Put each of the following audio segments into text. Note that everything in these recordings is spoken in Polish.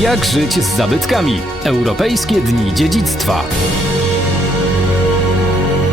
Jak żyć z zabytkami? Europejskie Dni Dziedzictwa.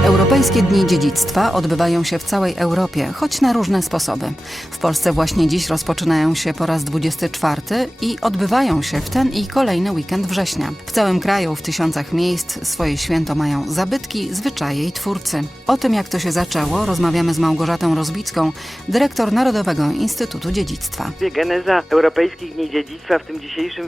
Europejskie Dni Dziedzictwa odbywają się w całej Europie, choć na różne sposoby. W Polsce właśnie dziś rozpoczynają się po raz 24 i odbywają się w ten i kolejny weekend września. W całym kraju, w tysiącach miejsc swoje święto mają zabytki, zwyczaje i twórcy. O tym, jak to się zaczęło, rozmawiamy z Małgorzatą Rozbicką, dyrektor Narodowego Instytutu Dziedzictwa. Geneza Europejskich Dni Dziedzictwa w tym dzisiejszym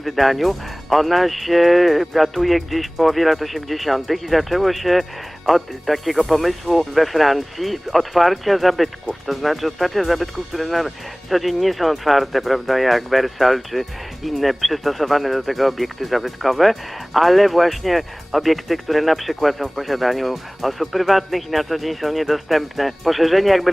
wydaniu, ona się datuje gdzieś w połowie lat 80. i zaczęło się od takiego pomysłu we Francji otwarcia zabytków. To znaczy otwarcia zabytków, które na co dzień nie są otwarte, prawda, jak Wersal czy inne przystosowane do tego obiekty zabytkowe, ale właśnie obiekty, które na przykład są w posiadaniu osób prywatnych i na co dzień są niedostępne. Poszerzenie jakby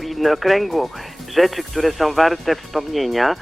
widnokręgu rzeczy, które są warte wspomnienia,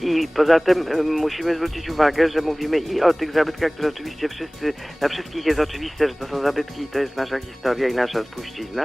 i poza tym y, musimy zwrócić uwagę, że mówimy i o tych zabytkach, które oczywiście wszyscy, dla wszystkich jest oczywiste, że to są zabytki i to jest nasza historia i nasza spuścizna,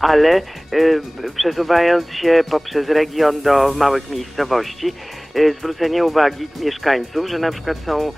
ale y, przesuwając się poprzez region do małych miejscowości, y, zwrócenie uwagi mieszkańców, że na przykład są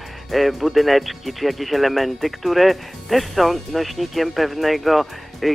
budyneczki czy jakieś elementy, które też są nośnikiem pewnego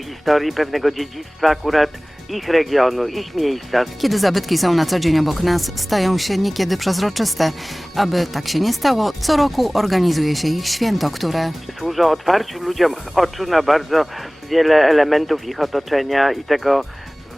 historii, pewnego dziedzictwa akurat ich regionu, ich miejsca. Kiedy zabytki są na co dzień obok nas, stają się niekiedy przezroczyste. Aby tak się nie stało, co roku organizuje się ich święto, które służą otwarciu ludziom oczu na bardzo wiele elementów ich otoczenia i tego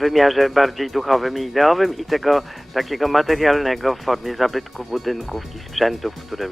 wymiarze bardziej duchowym i ideowym i tego takiego materialnego w formie zabytków, budynków i sprzętów, które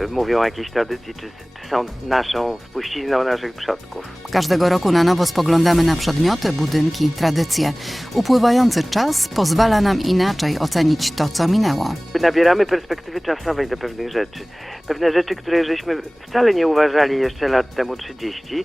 y, mówią o jakiejś tradycji, czy, czy są naszą spuścizną naszych przodków. Każdego roku na nowo spoglądamy na przedmioty, budynki, tradycje. Upływający czas pozwala nam inaczej ocenić to, co minęło. Nabieramy perspektywy czasowej do pewnych rzeczy. Pewne rzeczy, które żeśmy wcale nie uważali jeszcze lat temu 30,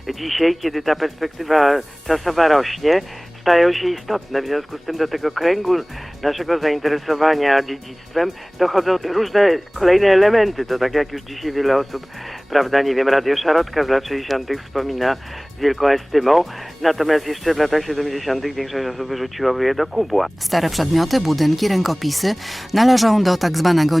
dzisiaj, kiedy ta perspektywa czasowa rośnie, stają się istotne. W związku z tym do tego kręgu naszego zainteresowania dziedzictwem dochodzą różne kolejne elementy. To tak jak już dzisiaj wiele osób, prawda, nie wiem, Radio Szarotka z lat 60. wspomina z wielką estymą, natomiast jeszcze w latach 70. większość osób wyrzuciłoby je do kubła. Stare przedmioty, budynki, rękopisy należą do tak zwanego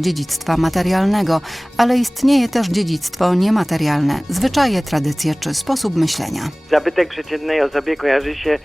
dziedzictwa materialnego, ale istnieje też dziedzictwo niematerialne, zwyczaje, tradycje czy sposób myślenia. Zabytek przeciętnej osobie kojarzy się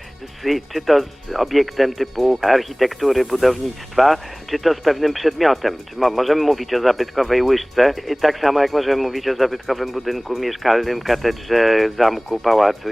z, czy to z obiektem typu architektury, budownictwa, czy to z pewnym przedmiotem. Czy mo, możemy mówić o zabytkowej łyżce, tak samo jak możemy mówić o zabytkowym budynku mieszkalnym, katedrze, zamku, pałacu.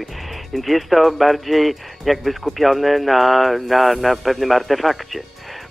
Więc jest to bardziej jakby skupione na, na, na pewnym artefakcie.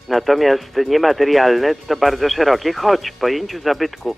Natomiast niematerialne to bardzo szerokie, choć w pojęciu zabytku,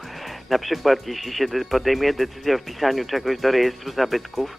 na przykład jeśli się de- podejmuje decyzję o wpisaniu czegoś do rejestru zabytków,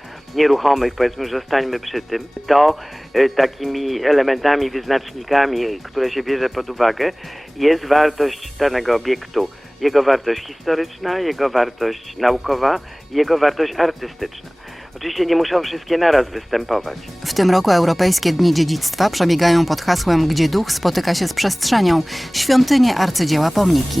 nieruchomych, powiedzmy, że zostańmy przy tym, to y, takimi elementami, wyznacznikami, które się bierze pod uwagę, jest wartość danego obiektu, jego wartość historyczna, jego wartość naukowa, jego wartość artystyczna. Oczywiście nie muszą wszystkie naraz występować. W tym roku Europejskie Dni Dziedzictwa przebiegają pod hasłem Gdzie duch spotyka się z przestrzenią, świątynie, arcydzieła, pomniki.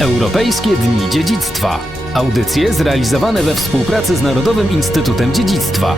Europejskie Dni Dziedzictwa. Audycje zrealizowane we współpracy z Narodowym Instytutem Dziedzictwa.